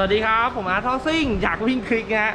สวัสดีครับ ผมอาร์ทอซิ่งอยากวิ่งคลิกนะฮะ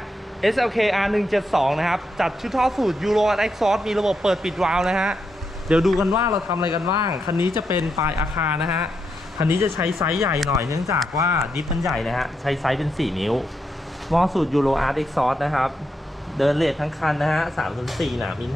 SLK R172 นะครับ จัดชุดท่อสูตร Euro and Exhaust มีระบบเปิดปิดวาล์วนะฮะ เดี๋ยวดูกันว่าเราทำอะไรกันบ้าง คันนี้จะเป็นปลายอาคารนะฮะ คันนี้จะใช้ไซส์ใหญ่หน่อยเนื่องจากว่าดิฟมันใหญ่นะฮะ ใช้ไซส์เป็น 4 นิ้วหม้อสูตร Euro Art Exhaust นะครับ เดินเลททั้งคันนะฮะ3.4หนามิล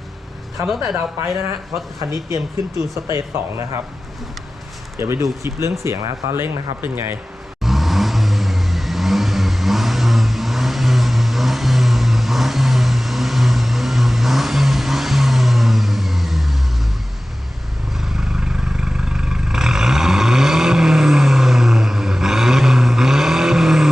5ทำตั้งแต่ดาวไปนะฮะ เพราะคันนี้เตรียมขึ้นจูนสเตจ2นะครับ เดี๋ยวไปดูคลิปเรื่องเสียงนะตอนเร่งนะครับเป็นไง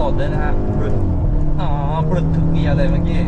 ตดด้วยนะฮะปรึดอ๋อปรึดทุกเกียร์เลยเมื่อกี้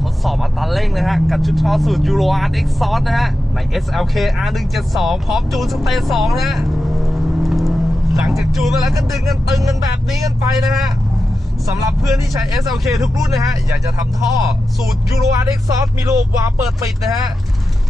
ทดสอบอัตราเร่งนะฮะ กับชุดท่อสูตร Euro Art Exhaust นะฮะ ใน SLK R172 พร้อมจูนสเตจ2นะฮะ หลังจากจูนมาแล้วก็ดึงกันตึงกันแบบนี้กันไปนะฮะสำหรับเพื่อนที่ใช้ SLK ทุกรุ่นนะฮะ อยากจะทำท่อสูตร Euro Art Exhaust มีโลบวาล์วเปิดปิดนะฮะ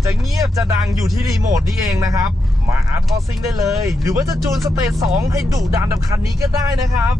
จะเงียบจะดังอยู่ที่รีโมทนี่เองนะครับ มาอาร์ทอซิงได้เลย หรือว่าจะจูนสเตจ2ให้ดุดันแบบคันนี้ก็ได้นะครับ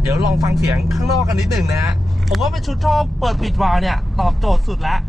เดี๋ยวลองฟังเสียงข้างนอกกันนิดหนึ่งนะฮะ ผมว่าเป็นชุดท่อเปิดปิดวาล์วเนี่ย ตอบโจทย์สุดแล้ว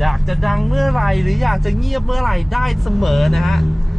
อยากจะดังเมื่อไหร่หรืออยากจะเงียบเมื่อไหร่ได้เสมอนะฮะ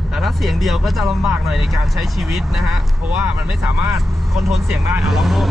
แต่ถ้าเสียงเดียวก็จะลำบากหน่อยในการใช้ชีวิตนะฮะ เพราะว่ามันไม่สามารถคอนโทรลเสียงได้เอาลองดู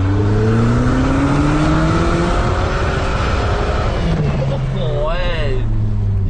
โอ้โหย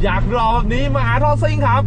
อยากรอแบบนี้มาหาท่อซิ่งครับ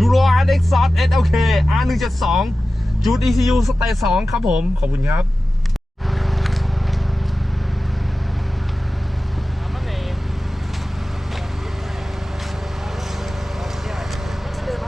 Euro R X Exhaust SLK R172 จูด ECU สเตจ2ครับผม ขอบคุณครับ